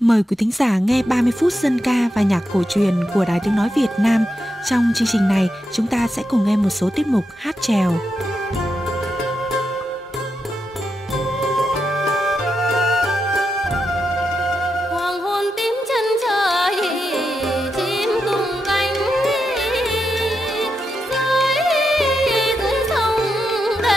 Mời quý thính giả nghe 30 phút dân ca và nhạc cổ truyền của Đài Tiếng Nói Việt Nam. Trong chương trình này, chúng ta sẽ cùng nghe một số tiết mục hát trèo.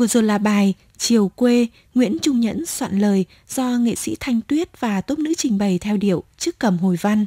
Vừa rồi là bài Chiều quê, Nguyễn Trung Nhẫn soạn lời do nghệ sĩ Thanh Tuyết và tốt nữ trình bày theo điệu trước cầm hồi văn.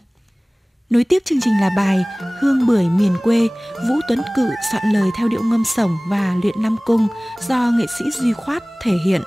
Nối tiếp chương trình là bài Hương bưởi miền quê, Vũ Tuấn Cự soạn lời theo điệu ngâm sổng và luyện nam cung do nghệ sĩ Duy Khoát thể hiện.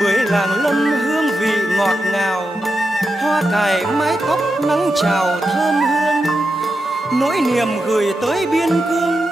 Bưởi làng lâm hương vị ngọt ngào, Hoa cài mái tóc nắng trào thơm hương Nỗi niềm gửi tới biên cương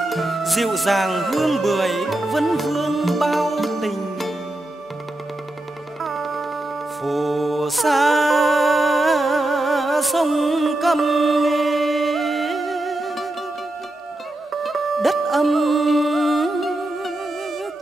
dịu dàng hương bưởi vẫn vương bao tình. Phù sa sông câm đất âm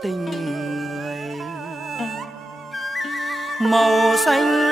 tình người. Màu xanh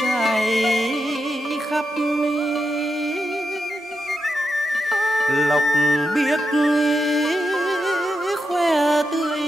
trải khắp lộc biết khoe tươi.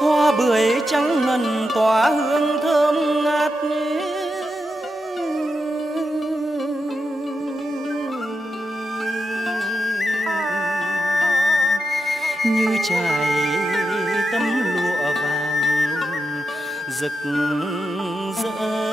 Hoa bưởi trắng ngần tỏa hương thơm ngát như trải tấm lụa vàng rực rỡ.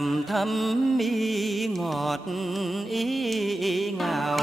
nằm thắm mi ngọt ý, ý ngào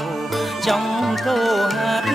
trong câu hát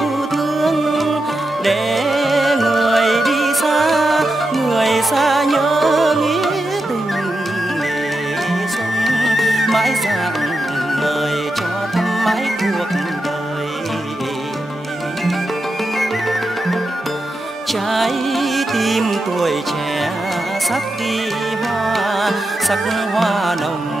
sắc đi hoa sắc hoa nồng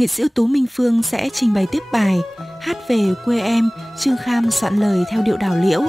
nghệ sĩ Tú Minh Phương sẽ trình bày tiếp bài Hát về quê em, Trương Kham soạn lời theo điệu đảo liễu.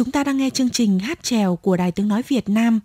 Chúng ta đang nghe chương trình hát trèo của Đài Tiếng Nói Việt Nam.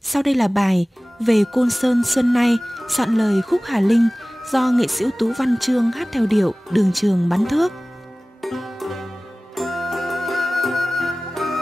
Sau đây là bài Về Côn Sơn Xuân Nay, soạn lời Khúc Hà Linh do nghệ sĩ ưu tú Văn Trương hát theo điệu Đường Trường Bắn Thước.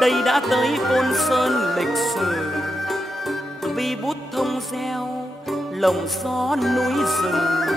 đây đã tới côn sơn lịch sử vì bút thông gieo lồng gió núi rừng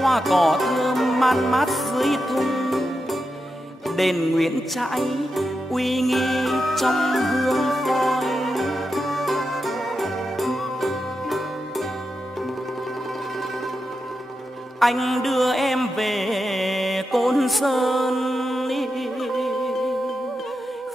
hoa cỏ thơm man mát dưới thung đền nguyễn trãi uy nghi trong hương khói. Anh đưa em về côn sơn đi.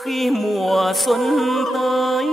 Khi mùa xuân tới,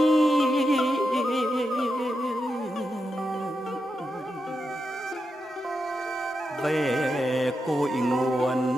về cội nguồn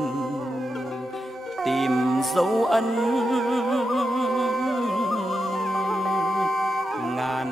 dấu ân ngàn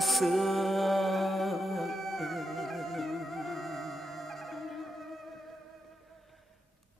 xưa.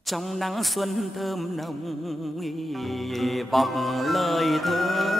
Trong nắng xuân thơm nồng vọng lời thơ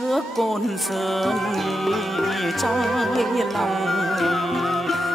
trước côn sơn trong lòng.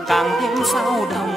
Càng thêm sao đồng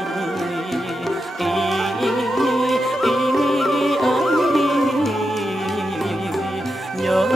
nhớ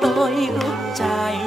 tới ước trai,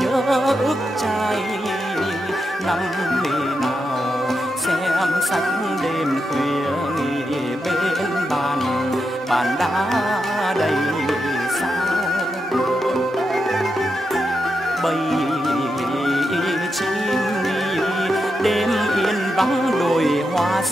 nhớ ước trai. Năm mì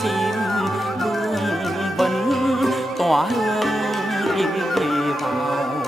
xin sim hương tỏa hương đi vào.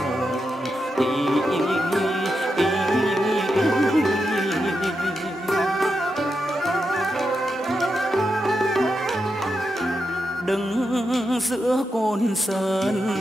Đứng giữa côn sơn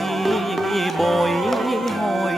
bồi hồi,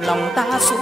lòng ta xúc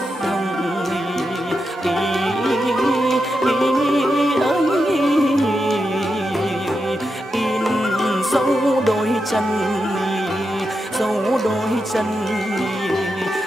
dân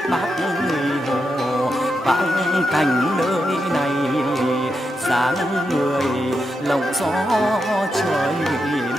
bác hồ, vắng cảnh nơi này. Dáng người, lòng gió trời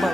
mây.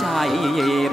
Trải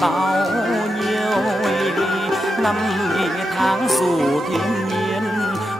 bao nhiêu năm tháng dù thiên nhiên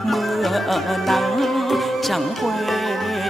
mưa nắng chẳng quên.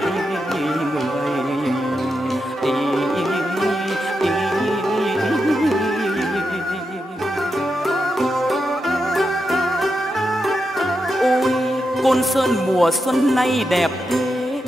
Sơn mùa xuân nay đẹp thế.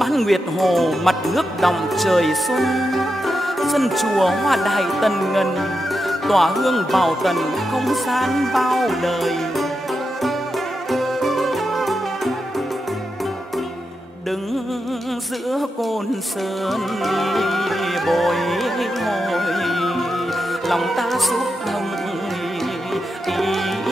Bán nguyệt hồ, mặt nước đồng trời xuân. Sân chùa hoa đài tần ngần tỏa hương vào tần không gian bao đời. Đứng giữa côn sơn, bồi hồi, lòng ta xúc động.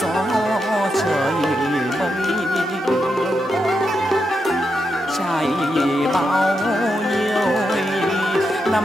Gió trời mây. Trải bao nhiêu năm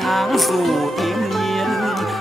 tháng dù thiên nhiên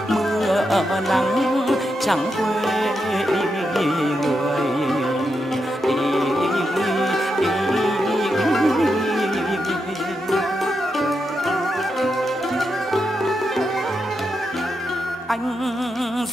mưa nắng, chẳng quê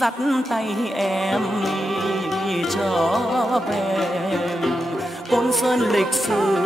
dắt tay em trở về. Côn sơn lịch sử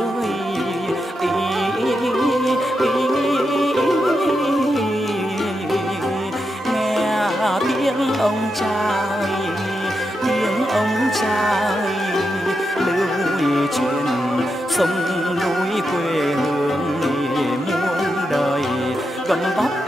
nghe tiếng ông trai, tiếng ông trai lưu truyền sông núi quê hương muôn đời, gần vóc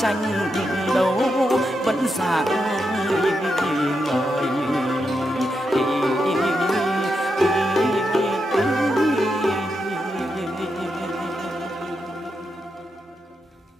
tranh đấu vẫn dạng ngời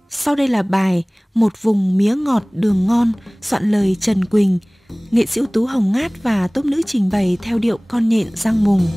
Sau đây là bài Một vùng mía ngọt đường ngon soạn lời Trần Quỳnh, nghệ sĩ ưu tú Hồng Ngát và tốp nữ trình bày theo điệu con nhện răng mùng.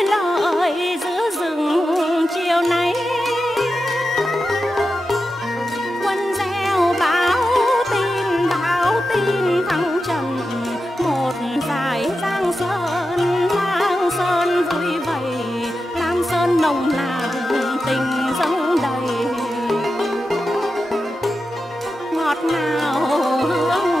ngọt ngào hương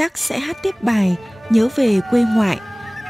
chắc sẽ hát tiếp bài Nhớ về quê ngoại.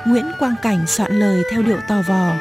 Nguyễn Quang Cảnh soạn lời theo điệu tò vò.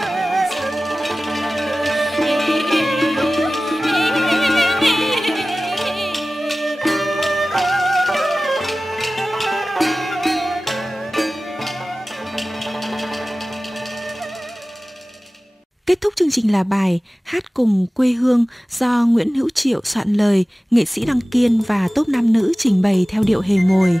Là bài Hát cùng quê hương do Nguyễn Hữu Triệu soạn lời, nghệ sĩ Đăng Kiên và Tốp nam nữ trình bày theo điệu hề mồi.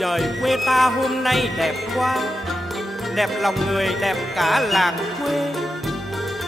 Trời quê ta hôm nay đẹp quá Đẹp lòng người, đẹp cả làng quê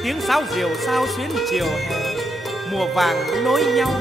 Tiếng sáo diều sao xuyến chiều hè Mùa vàng nối nhau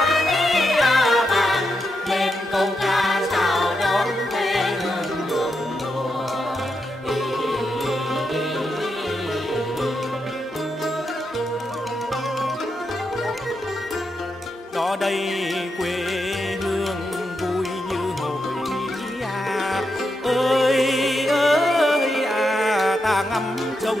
à trông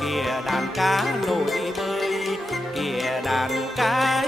kìa đàn cá nổi bơi, kìa đàn cá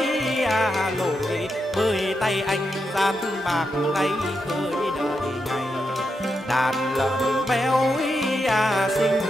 à nổi bơi. Tay anh gian bạc tay khơi đợi ngày, đàn lợn béo à xinh.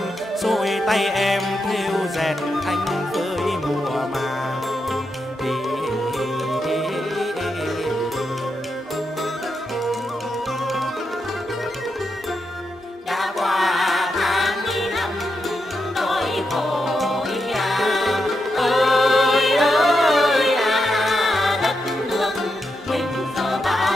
Xôi tay em theo dệt anh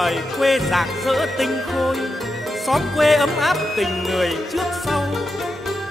trời quê rạng rỡ tinh khôi, xóm quê ấm áp tình người trước sau.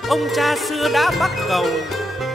Ông cha xưa đã bắt cầu,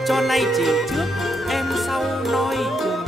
cho nay chỉ trước em sau nói cùng.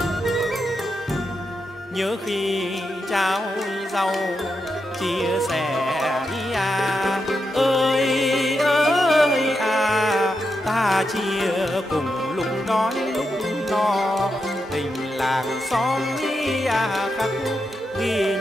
Nhớ khi trao rau, chia sẻ à ơi ơi à ta chia cùng lúc đói lúc no, tình làng xóm à khắc ghi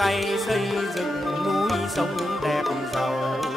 tay xây dựng núi sông đẹp giàu.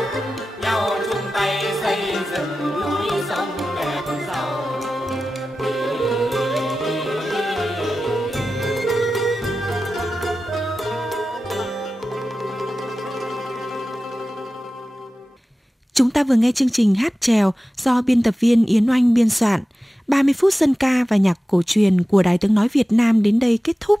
Ta vừa nghe chương trình hát trèo do biên tập viên Yến Oanh biên soạn. 30 phút dân ca và nhạc cổ truyền của Đài Tiếng Nói Việt Nam đến đây kết thúc.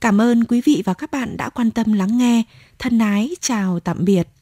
Cảm ơn quý vị và các bạn đã quan tâm lắng nghe. Thân ái, chào tạm biệt.